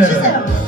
하시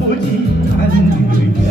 보지 않느냐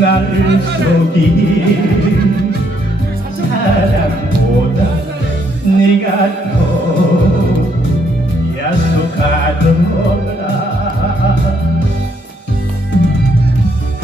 나를 속인 사랑보다. 네가 더 약속하더라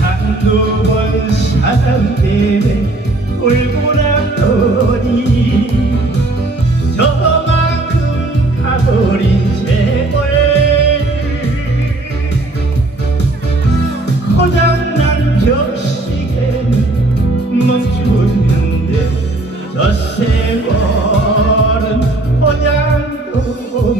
한두 번 사랑 때문에 울고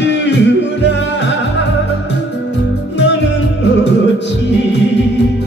청춘아 너는 어찌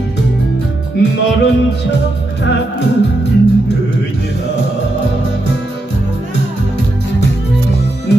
모른 척하고 있느냐?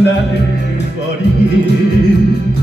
나를 버린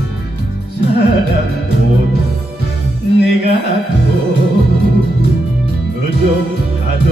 사랑보다 내가 더 부족하더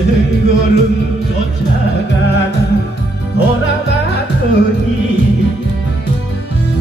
한 걸음 쫓아가다 돌아봤더니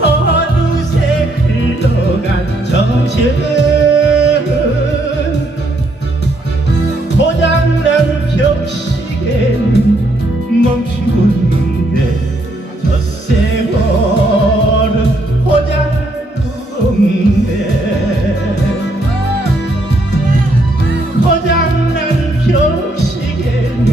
어느새 흘러간 정신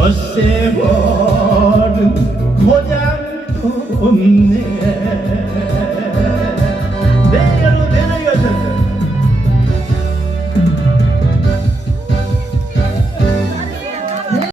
저 세월은 고장도 없네